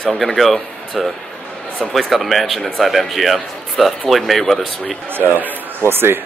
So I'm gonna go to some place called the Mansion inside MGM. It's the Floyd Mayweather suite. So we'll see. Here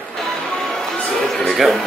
we go.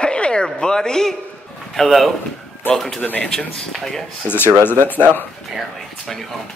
Hey there, buddy. Hello. Welcome to the mansions, I guess. Is this your residence now? Apparently, it's my new home.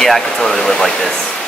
Yeah, I could totally live like this.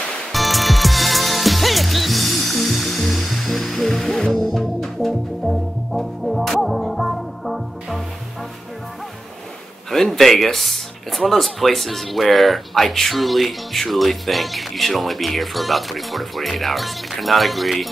I'm in Vegas. It's one of those places where I truly, truly think you should only be here for about 24 to 48 hours. I could not agree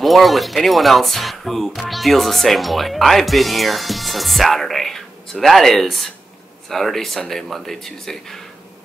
more with anyone else who feels the same way. I've been here since Saturday. So that is Saturday, Sunday, Monday, Tuesday,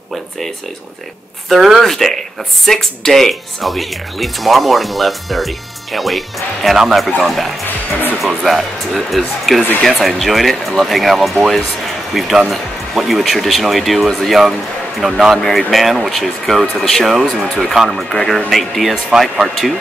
Wednesday, today's Wednesday. Thursday, that's six days I'll be here. Leave tomorrow morning, 11.30. Can't wait. And I'm never going back. As simple as that. As good as it gets, I enjoyed it. I love hanging out with my boys. We've done what you would traditionally do as a young, you know, non-married man, which is go to the shows. We went to the Conor McGregor Nate Diaz fight, part two.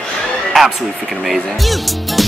Absolutely freaking amazing.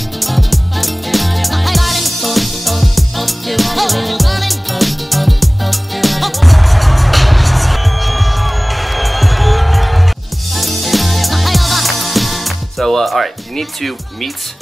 So, uh, all right, you need to meet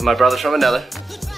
my brothers from another,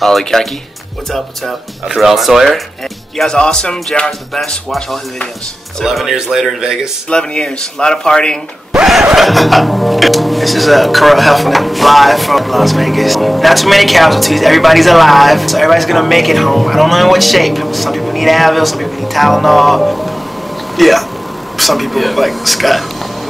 Aly Khaki, What's up? What's up? Keril Sawyerr. You guys are awesome. JR's the best. Watch all his videos. 11 years later in Vegas. 11 years. A lot of partying. this is uh, Corral Heffernan live from Las Vegas. Not too many casualties. Everybody's alive. So everybody's going to make it home. I don't know in what shape. Some people need Advil. Some people need Tylenol. Yeah. Some people, like Scott,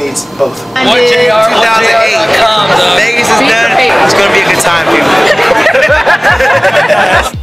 needs both. More JR, 2008. Vegas is done. It's going to be a good time, people.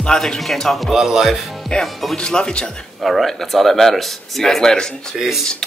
a lot of things we can't talk about. A lot of life. Yeah, but we just love each other. All right, that's all that matters. See you guys later. Peace.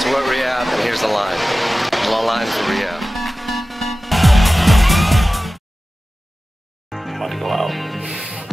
So what rehab? And here's the line. The line for rehab.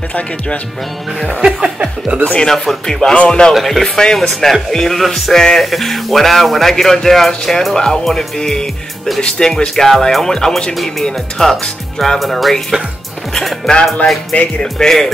It's like get dressed, bro. Uh, this clean up for the people. I don't know, man. You famous now. You know what I'm saying? When I when I get on JR's channel, I want to be the distinguished guy. Like I want I want you to meet me in a tux driving a Wraith, not like naked in bed.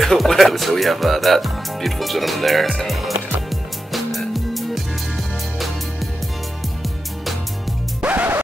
So we have uh, that beautiful gentleman there, and